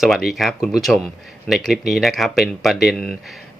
สวัสดีครับคุณผู้ชมในคลิปนี้นะครับเป็นประเด็น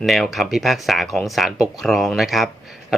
แนวคำพิพากษาของศาลปกครองนะครับ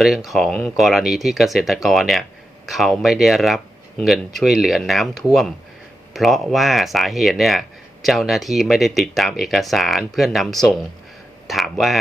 เรื่องของกรณีที่เกษตรกรเนี่ยเขาไม่ได้รับเงินช่วยเหลือน้ำท่วม เพราะว่าสาเหตุเนี่ยเจ้าหน้าที่ไม่ได้ติดตามเอกสารเพื่อนำส่ง ถามว่า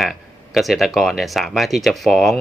เกษตรกรเนี่ยสามารถที่จะฟ้อง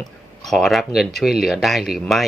ขอรับเงินช่วยเหลือได้หรือไม่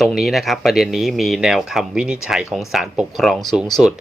ตรงนี้นะครับประเด็นนี้มีแนวคำวินิจฉัยของศาลปกครองสูงสุด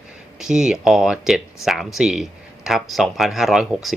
ที่อ734ทับ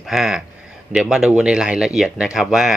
2565 เดี๋ยวมาดูในรายละเอียดนะครับว่า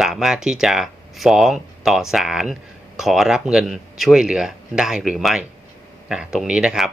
สามารถที่จะฟ้องต่อศาลขอรับเงินช่วยเหลือได้หรือไม่ ตรงนี้นะครับ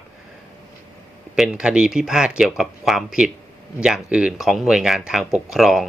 เป็นคดีพิพาทเกี่ยวกับความผิดอย่างอื่นของหน่วยงานทางปกครอง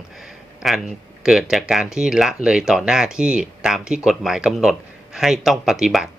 อันเกิดจากการที่ละเลยต่อหน้าที่ตามที่กฎหมายกำหนดให้ต้องปฏิบัติ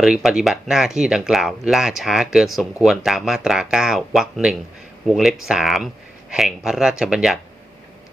หรือปฏิบัติหน้าที่ดังกล่าวล่าช้าเกินสมควรตามมาตรา 9 วรรคหนึ่งวงเล็บ 3 แห่งพระราชบัญญัติ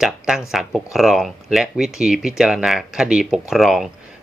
จัดตั้งศาลปกครอง และวิธีพิจารณาคดีปกครอง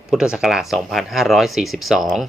พุทธศักราช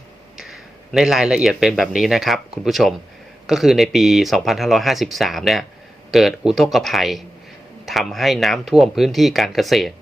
2542 ในรายละเอียดเป็นแบบนี้นะครับ คุณผู้ชมก็คือในปี 2553 เนี่ยเกิดอุทกภัยทำให้น้ำท่วมพื้นที่การเกษตร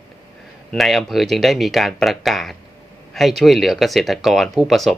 ในอำเภอจึงได้มีการประกาศให้ช่วยเหลือเกษตรกรผู้ประสบ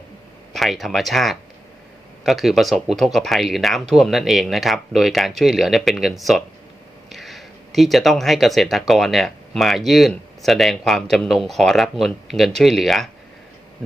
ภัยธรรมชาติ ก็คือประสบอุทกภัยหรือน้ำท่วมนั่นเองนะครับ โดยการช่วยเหลือเนี่ยเป็นเงินสด ที่จะต้องให้เกษตรกรเนี่ยมายื่นแสดงความจำนงขอรับเงินเงินช่วยเหลือ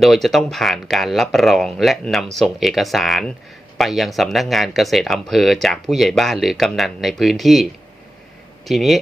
โดยจะต้องผ่านการรับรองและนำส่งเอกสาร ไปยังสำนักงานเกษตรอำเภอจากผู้ใหญ่บ้านหรือกำนันในพื้นที่ ทีนี้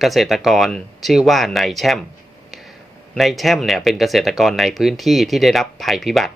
เกษตรกรชื่อว่านายแช่มนายแช่มเนี่ยเป็นเกษตรกรในพื้นที่ที่ได้รับภัยพิบัติ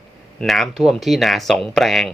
น้ำท่วมที่นาสองแปลง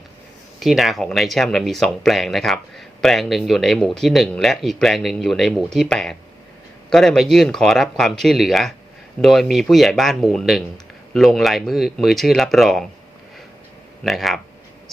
ที่นาของนายแช่มมีสองแปลงนะครับ แปลงหนึ่งอยู่ในหมู่ที่1และอีกแปลงหนึ่งอยู่ในหมู่ที่8ก็ได้มายื่นขอรับความช่วยเหลือ โดยมีผู้ใหญ่บ้านหมู่หนึ่งลงลายมือมือชื่อรับรองนะครับ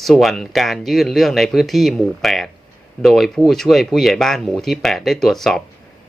ส่วนการยื่นเรื่องในพื้นที่หมู่ 8 โดยผู้ช่วยผู้ใหญ่บ้านหมู่ที่ 8 ได้ตรวจสอบ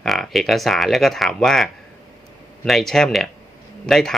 อเอกสารและก็ถามว่านายแช่มเนี่ยได้ท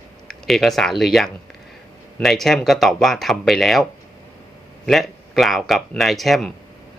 ำเอกสารหรือยัง นายแช่มก็ตอบว่าทำไปแล้ว และกล่าวกับนายแช่ม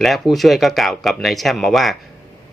และผู้ช่วยก็กล่าวกับนายแช่มมาว่า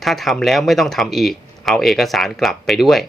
ถ้าทำแล้วไม่ต้องทำอีก เอาเอกสารกลับไปด้วย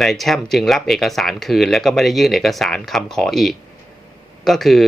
นายแช่มจึงรับเอกสารคืน และก็ไม่ได้ยื่นเอกสารคำขออีก ก็คือ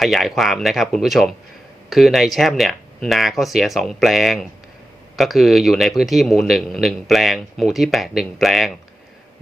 ขยายความนะครับคุณผู้ชม คือนายแช่มเนี่ยนาเขาเสียสองแปลง ก็คืออยู่ในพื้นที่หมู่หนึ่งหนึ่งแปลง หมู่ที่แปดหนึ่งแปลง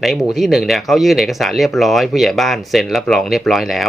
ในหมู่ที่1เนี่ยเขายื่นเอกสารเรียบร้อย ผู้ใหญ่บ้านเซ็นรับรองเรียบร้อยแล้ว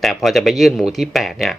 แต่พอจะไปยื่นหมู่ที่ 8 เนี่ย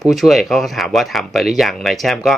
ผู้ช่วยเขาถามว่าทำไปหรือยังนายแช่มก็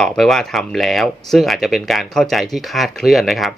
ตอบไปว่าทำแล้ว ซึ่งอาจจะเป็นการเข้าใจที่คาดเคลื่อนนะครับ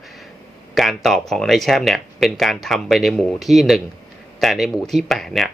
การตอบของนายแช่มเนี่ยเป็นการทำไปในหมู่ที่ 1 แต่ในหมู่ที่ 8 เนี่ย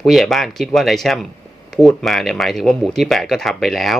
ผู้ใหญ่บ้านคิดว่านายแช่มพูดมาเนี่ยหมายถึงว่าหมู่ที่ 8 ก็ทำไปแล้ว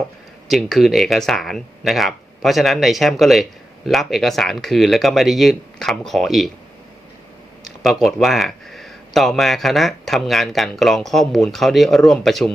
จึงคืนเอกสารนะครับ เพราะฉะนั้นนายแช่มก็เลย รับเอกสารคืนแล้วก็ไม่ได้ยื่นคำขออีก ปรากฏว่าต่อมาคณะทำงานกันกรองข้อมูลเขาได้ร่วมประชุม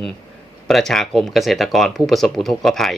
ประชาคมเกษตรกรผู้ประสบอุทกภัย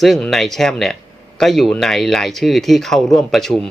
ซึ่งนายแช่มเนี่ยก็อยู่ในรายชื่อที่เข้าร่วมประชุม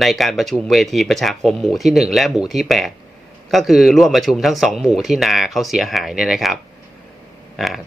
ในการประชุมเวทีประชาคมหมู่ที่ 1 และหมู่ที่ 8 ก็คือร่วมประชุมทั้ง 2 หมู่ที่นาเขาเสียหายเนี่ยนะครับ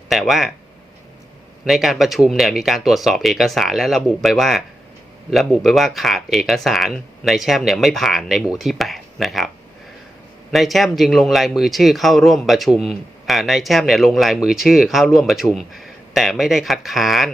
แต่ว่า ในการประชุมเนี่ยมีการตรวจสอบเอกสารและระบุไปว่า ระบุไปว่าขาดเอกสารในแช่มเนี่ยไม่ผ่านในหมู่ที่ 8 นะครับในแช่มจึงลงลายมือชื่อเข้าร่วมประชุมอ่าในแช่มเนี่ยลงลายมือชื่อเข้าร่วมประชุม แต่ไม่ได้คัดค้าน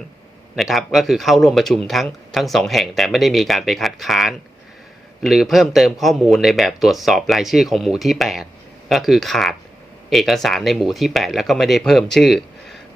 นะครับก็คือเข้าร่วมประชุมทั้งทั้งสองแห่งแต่ไม่ได้มีการไปคัดค้าน หรือเพิ่มเติมข้อมูลในแบบตรวจสอบรายชื่อของหมู่ที่ 8 ก็คือขาดเอกสารในหมู่ที่ 8 แล้วก็ไม่ได้เพิ่มชื่อ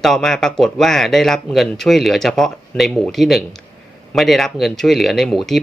ต่อมาปรากฏว่าได้รับเงินช่วยเหลือเฉพาะในหมู่ที่ 1 ไม่ได้รับเงินช่วยเหลือในหมู่ที่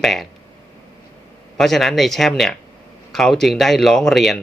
8 เพราะฉะนั้นในแช่มเนี่ยเขาจึงได้ร้องเรียน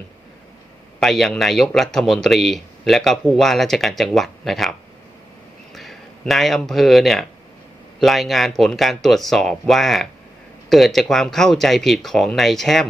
ไปยังนายกรัฐมนตรี และก็ผู้ว่าราชการจังหวัดนะครับ นายอำเภอเนี่ยรายงานผลการตรวจสอบว่า เกิดจากความเข้าใจผิดของนายแช่ม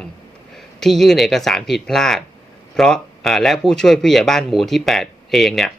ที่ยื่นเอกสารผิดพลาด เพราะและผู้ช่วยผู้ใหญ่บ้านหมู่ที่ 8 เองเนี่ย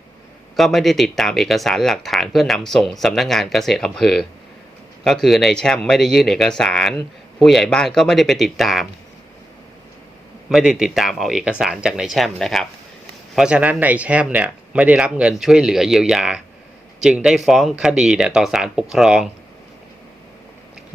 ก็ไม่ได้ติดตามเอกสารหลักฐานเพื่อนำส่งสำนักงงานเกษตรอำเภอ ก็คือในแช่มไม่ได้ยื่นเอกสาร ผู้ใหญ่บ้านก็ไม่ได้ไปติดตาม ไม่ได้ติดตามเอาเอกสารจากในแช่มนะครับ เพราะฉะนั้นในแช่มเนี่ยไม่ได้รับเงินช่วยเหลือเยียวยา จึงได้ฟ้องคดีเนี่ยต่อศาลปกครอง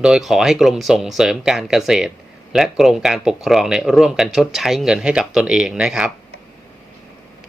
โดยขอให้กรมส่งเสริมการเกษตร และกรมการปกครองเนี่ยร่วมกันชดใช้เงินให้กับตนเองนะครับ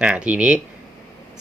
อ่าทีนี้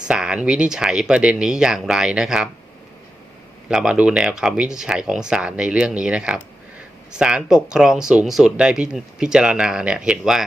ศาลวินิจฉัยประเด็นนี้อย่างไรนะครับ เรามาดูแนวคำวินิจฉัยของศาลในเรื่องนี้นะครับศาลปกครองสูงสุดได้พพิจารณาเนี่ยเห็นว่า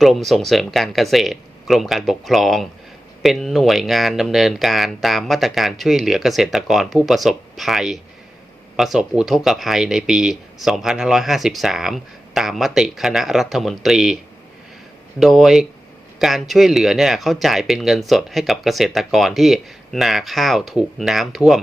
กรมส่งเสริมการเกษตร กรมการปกครอง เป็นหน่วยงานดำเนินการตามมาตรการช่วยเหลือเกษตรกรผู้ประสบภัย ประสบอุทกภัยในปี 2553 ตามมติคณะรัฐมนตรี โดย การช่วยเหลือเนี่ยเขาจ่ายเป็นเงินสดให้กับเกษตรกรที่นาข้าวถูกน้ำท่วม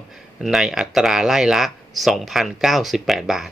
ในอัตราไล่ละ 2,098 บาท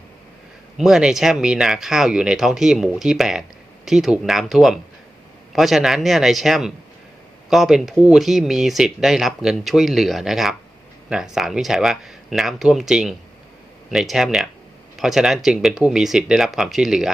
เมื่อในแช่มมีนาข้าวอยู่ในท้องที่หมู่ที่ 8 ที่ถูกน้ำท่วม เพราะฉะนั้นเนี่ยในแช่มก็เป็นผู้ที่มีสิทธิ์ได้รับเงินช่วยเหลือนะครับนะศาลวิจัยว่าน้ำท่วมจริงในแช่มเนี่ย เพราะฉะนั้นจึงเป็นผู้มีสิทธิ์ได้รับความช่วยเหลือ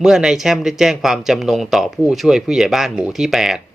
เมื่อในแช่มได้แจ้งความจำนงต่อผู้ช่วยผู้ใหญ่บ้านหมู่ที่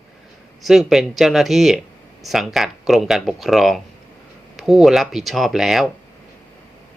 8 ซึ่งเป็นเจ้าหน้าที่สังกัดกรมการปกครอง ผู้รับผิดชอบแล้ว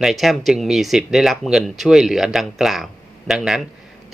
ในแช่มจึงมีสิทธิ์ได้รับเงินช่วยเหลือดังกล่าว ดังนั้น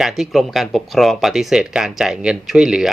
การที่กรมการปกครองปฏิเสธการจ่ายเงินช่วยเหลือ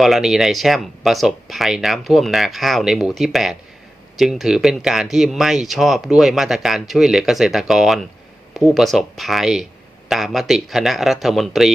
กรณีในแช่มประสบภัยน้ำท่วมนาข้าวในหมู่ที่ 8 จึงถือเป็นการที่ไม่ชอบด้วยมาตรการช่วยเหลือเกษตรกร ผู้ประสบภัย ตามมติคณะรัฐมนตรี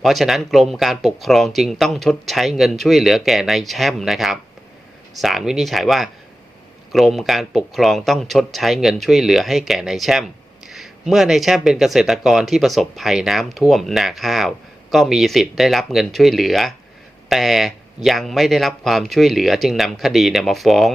เพราะฉะนั้นกรมการปกครองจึงต้องชดใช้เงินช่วยเหลือแก่นายแช่มนะครับศาลวินิจฉัยว่ากรมการปกครองต้องชดใช้เงินช่วยเหลือให้แก่นายแช่ม เมื่อนายแช่มเป็นเกษตรกรที่ประสบภัยน้ำท่วมนาข้าว ก็มีสิทธิ์ได้รับเงินช่วยเหลือ แต่ยังไม่ได้รับความช่วยเหลือจึงนำคดีเนี่ยมาฟ้อง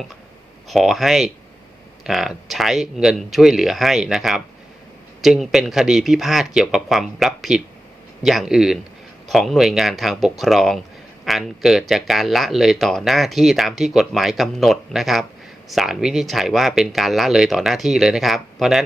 ขอให้อ่าใช้เงินช่วยเหลือให้นะครับ จึงเป็นคดีพิพาทเกี่ยวกับความรับผิดอย่างอื่น ของหน่วยงานทางปกครอง อันเกิดจากการละเลยต่อหน้าที่ตามที่กฎหมายกำหนดนะครับศาลวินิจฉัยว่าเป็นการละเลยต่อหน้าที่เลยนะครับ เพราะฉะนั้น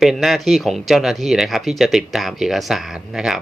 เป็นหน้าที่ของเจ้าหน้าที่นะครับ ที่จะติดตามเอกสารนะครับ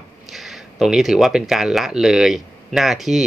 ตรงนี้ถือว่าเป็นการละเลยหน้าที่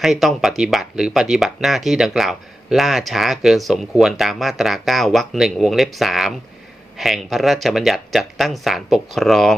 ให้ต้องปฏิบัติหรือปฏิบัติหน้าที่ดังกล่าว ล่าช้าเกินสมควรตามมาตรา 9วรรคหนึ่งวงเล็บ3 แห่งพระราชบัญญัติจัดตั้งศาลปกครอง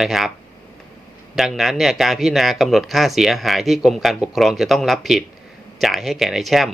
นะครับ ดังนั้นเนี่ยการพิจารณากำหนดค่าเสียหายที่กรมการปกครองจะต้องรับผิด จ่ายให้แก่นายแช่ม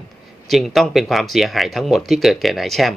จึงต้องเป็นความเสียหายทั้งหมดที่เกิดแก่นายแช่ม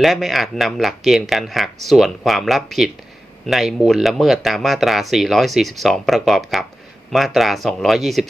และไม่อาจนำหลักเกณฑ์การหักส่วนความรับผิด ในมูลละเมิดตามมาตรา 442 ประกอบกับมาตรา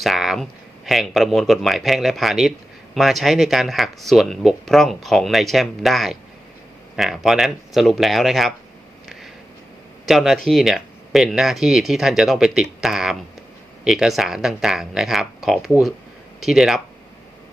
223 แห่งประมวลกฎหมายแพ่งและพาณิชย์ มาใช้ในการหักส่วนบกพร่องของนายแช่มได้ อ่าเพราะนั้นสรุปแล้วนะครับ เจ้าหน้าที่เนี่ยเป็นหน้าที่ที่ท่านจะต้องไปติดตามเอกสารต่างๆนะครับ ของผู้ที่ได้รับ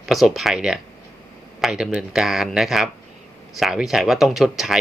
ประสบภัยเนี่ยไปดำเนินการนะครับศาวิจัยว่าต้องชดใช้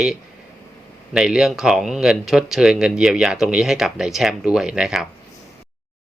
ในเรื่องของเงินชดเชยเงินเยียวยาตรงนี้ให้กับนายแช่มด้วยนะครับ